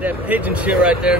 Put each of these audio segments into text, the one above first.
That pigeon shit right there.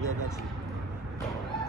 Yeah, I got you.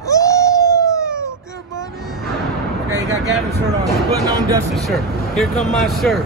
Ooh, good money. Okay, you got Gavin's shirt on. You're putting on Dustin's shirt. Here come my shirt.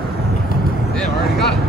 Damn, I already got it.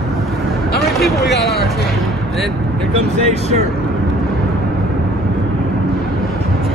How many people we got on our team? And then here comes Zay's shirt.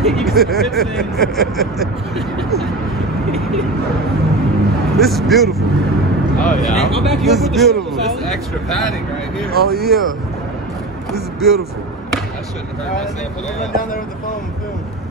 You can fit things. This is beautiful. Oh Hey, go back here This is beautiful. This is extra padding right here. Oh yeah. This is beautiful. I shouldn't have heard hurt myself at all. down there with the phone and film.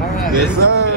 Alright. Yes, sir.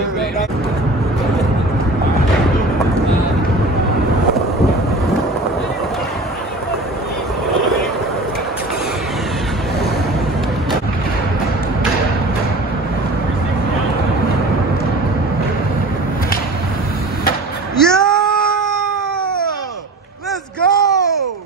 Yeah! Let's go!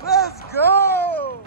Let's go!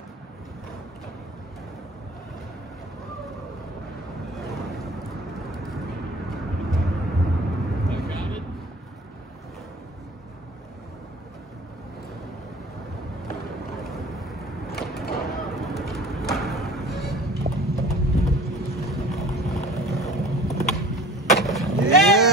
Yeah!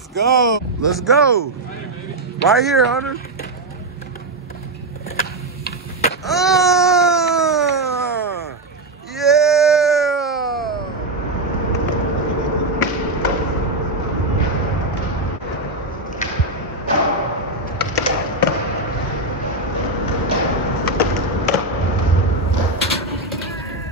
Let's go! Let's go! Right here, Hunter. Ah! Yeah!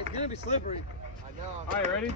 It's gonna be slippery. I know. Alright, ready?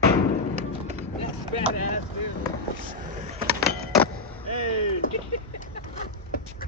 That's badass, dude. Hey.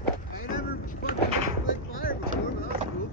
I never fucking like fire before, but that was cool.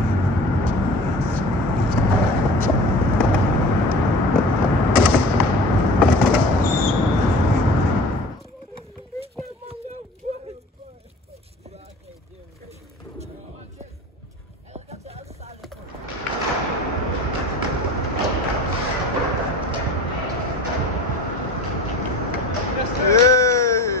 Hey!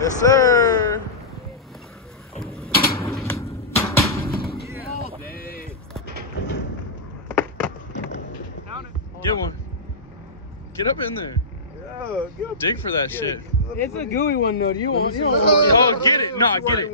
Yes, sir. Get one. Get up in there. Yeah, get up. Dig for that shit. It's a gooey one though. Do you want? You want? Oh, get it. No, get it.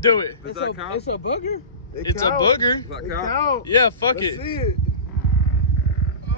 Do it. It's a, it's a booger. It It's a count. booger. It count. Yeah, fuck Let's it. see it.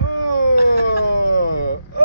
Oh, oh.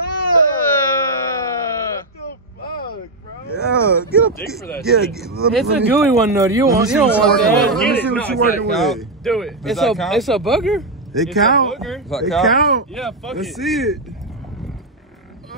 What the fuck, bro? Yeah, get up. Dig for that yeah, shit. get- let- It's let a me- gooey one though. Do you want? You don't want working that. with. Let me see what you're working with. do it. It's a it's a booger. It It's count. a booger. It count. Yeah, fuck Let's it. see it.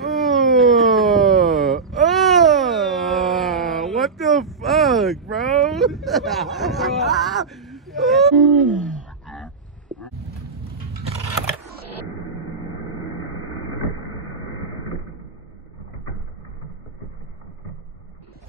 Oh, oh, what the fuck, bro?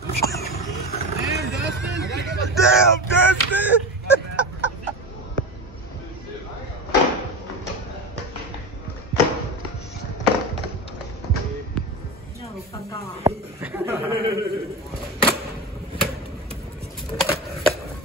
Damn, Dustin! No, fuck off.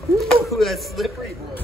Ooh, that's slippery, boy.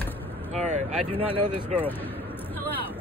All right. I do not know this girl. Hello.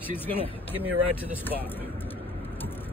She's gonna give me a ride to the spot.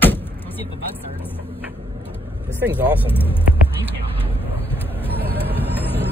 Let's see if the bug starts. This thing's awesome. Thank you.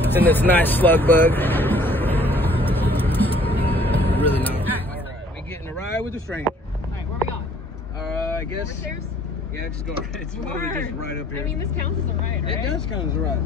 It's in this nice slug bug. Really nice. Alright, All right, we getting a ride with a stranger. Alright, where are we going? Uh, I guess Upstairs? Yeah, just go. It's literally just right up here. I mean, this counts as a ride, right? it does count as a ride.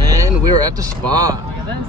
And we're at the spot. Look at this.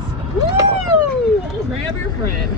Woo! Grab your friend.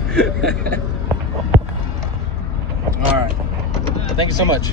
All right. Thank you so much.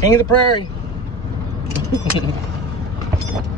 King of the Prairie.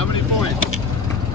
How many points?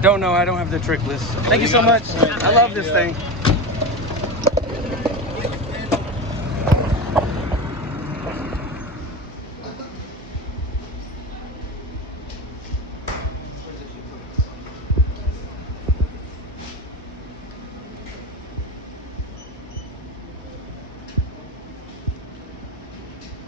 Don't know. I don't have the trick list. Thank you so much. I love this thing.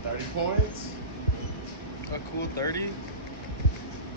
Thirty points. A cool 30.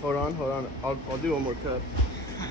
Hold on, hold on. I'll, I'll do one more cup.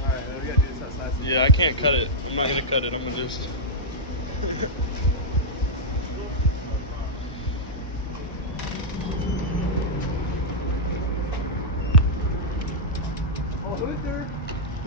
Alright, we gotta do this outside. Yeah, I can't cut it. I'm not gonna cut it. I'm gonna just.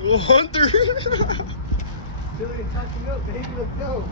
Oh, Hunter! Hunter. Jillian, touching up, baby. Let's go.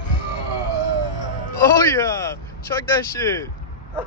Uh, oh yeah, chuck that shit.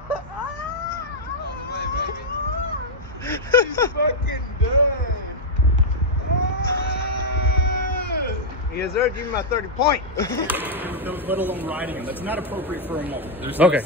He's fucking done. Yes, sir. Give me my 30 point. let alone riding them. That's not appropriate for a mall. Okay.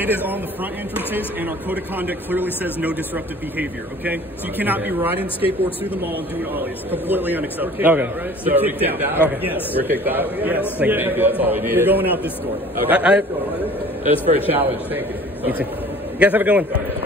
It is on the front entrances, and our code of conduct clearly says no disruptive behavior. Okay, so you cannot be riding skateboards through the mall and doing ollies. Completely unacceptable. Okay. So kicked out. Okay. Yes. We're kicked out? Yes. Thank Yeah. you. That's all we You're going out this door. I, I, That's for a challenge. Thank you. you too. You guys have a good one.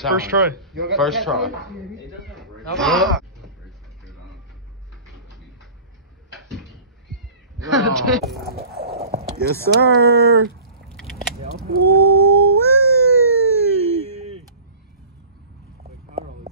First try. First try. First try. Yes, sir. Woo-wee.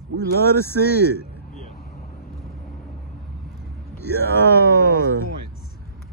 We love to see it. Yeah. Points.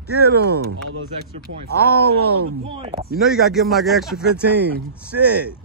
Get them. All those extra points. All of them. You know you gotta give them like an extra 15. Shit.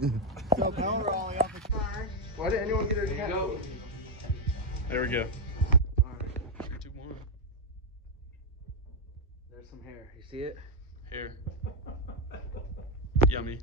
Why didn't anyone get her to There we go. There's some hair. You see it? Here. Yummy.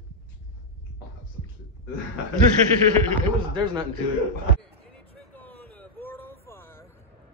It was. There's nothing to it. Any trick on a board on fire?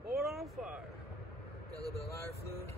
Board on fire. Got a little bit of lighter fluid.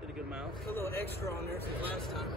Did a good amount. Put a little extra on there since last time.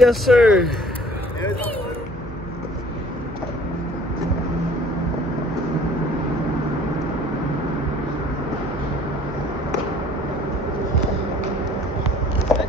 Yes, sir.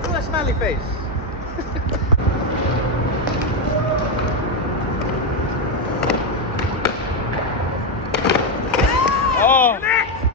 Do a smiley face.